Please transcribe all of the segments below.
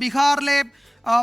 ബീഹാറിലെ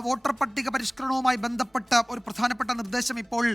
വോട്ടർ പട്ടിക പരിഷ്കരണവുമായി ബന്ധപ്പെട്ട ഒരു പ്രധാനപ്പെട്ട നിർദ്ദേശം ഇപ്പോൾ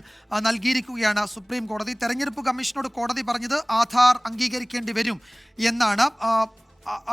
നൽകിയിരിക്കുകയാണ് സുപ്രീം കോടതി. തെരഞ്ഞെടുപ്പ് കമ്മീഷനോട് കോടതി പറഞ്ഞത് ആധാർ അംഗീകരിക്കേണ്ടി വരും എന്നാണ്.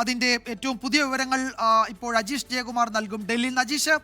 അതിന്റെ ഏറ്റവും പുതിയ വിവരങ്ങൾ ഇപ്പോൾ അജീഷ് ജയകുമാർ നൽകും. ഡൽഹിയിൽ നിന്ന് അജീഷ്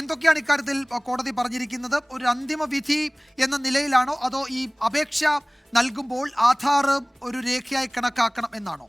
എന്തൊക്കെയാണ് ഇക്കാര്യത്തിൽ കോടതി പറഞ്ഞിരിക്കുന്നത്? ഒരു അന്തിമ വിധി എന്ന നിലയിലാണോ? അതോ ഈ അപേക്ഷ നൽകുമ്പോൾ ആധാർ ഒരു രേഖയായി കണക്കാക്കണം എന്നാണോ?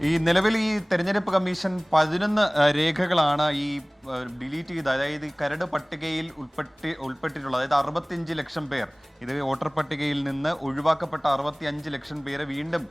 ഈ നിലവിൽ ഈ തെരഞ്ഞെടുപ്പ് കമ്മീഷൻ പതിനൊന്ന് രേഖകളാണ് ഈ ഡിലീറ്റ് ചെയ്ത് അതായത് കരട് പട്ടികയിൽ ഉൾപ്പെട്ടി ഉൾപ്പെട്ടിട്ടുള്ള അതായത് അറുപത്തിയഞ്ച് ലക്ഷം പേർ ഇത് വോട്ടർ പട്ടികയിൽ നിന്ന് ഒഴിവാക്കപ്പെട്ട അറുപത്തി അഞ്ച് ലക്ഷം പേരെ വീണ്ടും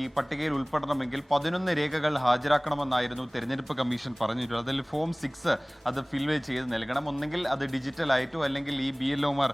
ഈ പട്ടികയിൽ ഉൾപ്പെടണമെങ്കിൽ പതിനൊന്ന് രേഖകൾ ഹാജരാക്കണമെന്നായിരുന്നു തെരഞ്ഞെടുപ്പ് കമ്മീഷൻ പറഞ്ഞിട്ടുള്ളത്. അതിൽ ഫോം സിക്സ് അത് ഫിൽ ചെയ്ത് നൽകണം. ഒന്നെങ്കിൽ അത് ഡിജിറ്റൽ ആയിട്ടോ അല്ലെങ്കിൽ ഈ ബി എൽ ഒമാർ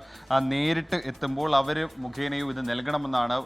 നേരിട്ട് എത്തുമ്പോൾ അവർ മുഖേനയോ ഇത് നൽകണമെന്നാണ്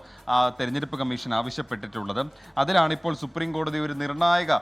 തെരഞ്ഞെടുപ്പ് കമ്മീഷൻ ആവശ്യപ്പെട്ടിട്ടുള്ളത്. അതിലാണ് ഇപ്പോൾ സുപ്രീം കോടതി ഒരു നിർണായക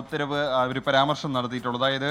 ഉത്തരവ് ഒരു പരാമർശം നടത്തിയിട്ടുള്ളത്. അതായത്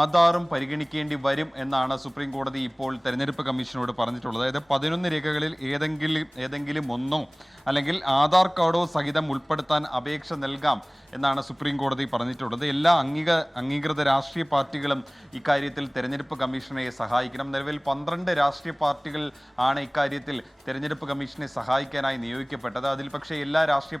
ആധാറും പരിഗണിക്കേണ്ടി വരും എന്നാണ് സുപ്രീം കോടതി ഇപ്പോൾ തെരഞ്ഞെടുപ്പ് കമ്മീഷനോട് പറഞ്ഞിട്ടുള്ളത്. അതായത് പതിനൊന്ന് രേഖകളിൽ ഏതെങ്കിലും ഏതെങ്കിലും ഒന്നോ അല്ലെങ്കിൽ ആധാർ കാർഡോ സഹിതം ഉൾപ്പെടുത്താൻ അപേക്ഷ നൽകാം എന്നാണ് സുപ്രീം കോടതി പറഞ്ഞിട്ടുള്ളത്. എല്ലാ അംഗീക അംഗീകൃത രാഷ്ട്രീയ പാർട്ടികളും ഇക്കാര്യത്തിൽ തെരഞ്ഞെടുപ്പ് കമ്മീഷനെ സഹായിക്കണം. നിലവിൽ പന്ത്രണ്ട് രാഷ്ട്രീയ പാർട്ടികൾ ആണ് ഇക്കാര്യത്തിൽ തെരഞ്ഞെടുപ്പ് കമ്മീഷനെ സഹായിക്കാനായി നിയോഗിക്കപ്പെട്ടത്. അതിൽ പക്ഷേ എല്ലാ രാഷ്ട്രീയ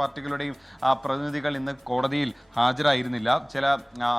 പാർട്ടികളുടെയും പ്രതിനിധികൾ ഇന്ന് കോടതിയിൽ ഹാജരായിരുന്നില്ല. ചില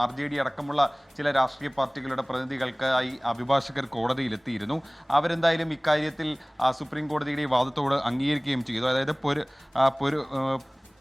ആർ ജെ ഡി അടക്കമുള്ള ചില രാഷ്ട്രീയ പാർട്ടികളുടെ പ്രതിനിധികൾക്കായി അഭിഭാഷകർ കോടതിയിലെത്തിയിരുന്നു. അവരെന്തായാലും ഇക്കാര്യത്തിൽ സുപ്രീം കോടതിയുടെ വാദത്തോട് അംഗീകരിക്കുകയും ചെയ്തു. അതായത് പൊരു പൊരു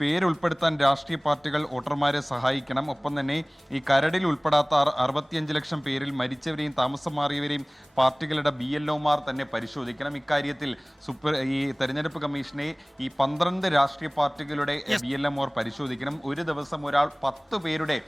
പേര് ഉൾപ്പെടുത്താൻ രാഷ്ട്രീയ പാർട്ടികൾ വോട്ടർമാരെ സഹായിക്കണം. ഒപ്പം തന്നെ ഈ കരടിൽ ഉൾപ്പെടാത്ത അറ- അറുപത്തിയഞ്ച് ലക്ഷം പേരിൽ മരിച്ചവരെയും താമസം മാറിയവരെയും പാർട്ടികളുടെ ബി എൽ ഒമാർ തന്നെ പരിശോധിക്കണം. ഇക്കാര്യത്തിൽ സൂപ്പർ ഈ തെരഞ്ഞെടുപ്പ് കമ്മീഷനെ ഈ പന്ത്രണ്ട് രാഷ്ട്രീയ പാർട്ടികളുടെ ബി എൽ പരിശോധിക്കണം. ഒരു ദിവസം ഒരാൾ പത്ത് പേരുടെ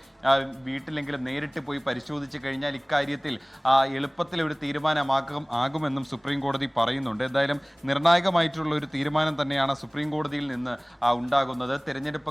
വീട്ടിലെങ്കിലും നേരിട്ട് പോയി പരിശോധിച്ച് കഴിഞ്ഞാൽ ഇക്കാര്യത്തിൽ എളുപ്പത്തിൽ ഒരു തീരുമാനമാകും ആകുമെന്നും സുപ്രീം കോടതി പറയുന്നുണ്ട്. എന്തായാലും നിർണായകമായിട്ടുള്ള ഒരു തീരുമാനം തന്നെയാണ് സുപ്രീം കോടതിയിൽ നിന്ന് ഉണ്ടാകുന്നത്. തെരഞ്ഞെടുപ്പ്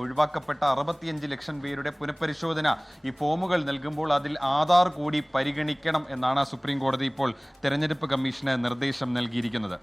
ഒഴിവാക്കപ്പെട്ട അറുപത്തിയഞ്ച് ലക്ഷം പേരുടെ പുനഃപരിശോധന ഈ ഫോമുകൾ നൽകുമ്പോൾ അതിൽ ആധാർ കൂടി പരിഗണിക്കണം എന്നാണ് സുപ്രീം കോടതി ഇപ്പോൾ തെരഞ്ഞെടുപ്പ് കമ്മീഷന് നിർദ്ദേശം നൽകിയിരിക്കുന്നത്.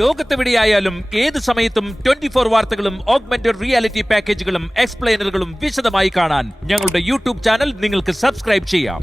ലോകത്തെവിടെയായാലും ഏത് സമയത്തും ട്വന്റി ഫോർ വാർത്തകളും ഓഗ്മെന്റഡ് റിയാലിറ്റി പാക്കേജുകളും എക്സ്പ്ലെയിനറുകളും വിശദമായി കാണാൻ ഞങ്ങളുടെ യൂട്യൂബ് ചാനൽ നിങ്ങൾക്ക് സബ്സ്ക്രൈബ് ചെയ്യാം.